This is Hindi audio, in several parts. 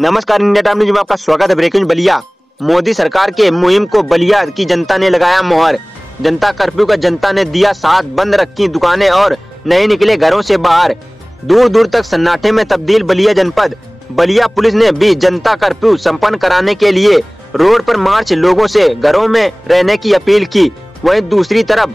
नमस्कार, इंडिया टाइम न्यूज़ में आपका स्वागत है। ब्रेकिंग बलिया। मोदी सरकार के मुहिम को बलिया की जनता ने लगाया मोहर। जनता कर्फ्यू का जनता ने दिया साथ, बंद रखी दुकानें और नहीं निकले घरों से बाहर। दूर दूर तक सन्नाटे में तब्दील बलिया जनपद। बलिया पुलिस ने भी जनता कर्फ्यू संपन्न कराने के लिए रोड पर मार्च लोगों से घरों में रहने की अपील की। वहीं दूसरी तरफ़,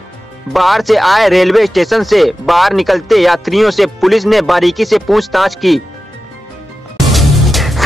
बाहर से आए रेलवे स्टेशन से बाहर निकलते यात्रियों से पुलिस ने बारीकी से पूछताछ की।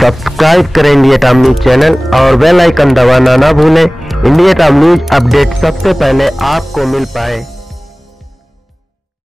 सब्सक्राइब करें इंडिया टाइम न्यूज़ चैनल और बेल आइकन दबाना ना भूलें। इंडिया टाइम न्यूज़ अपडेट सबसे पहले आपको मिल पाए।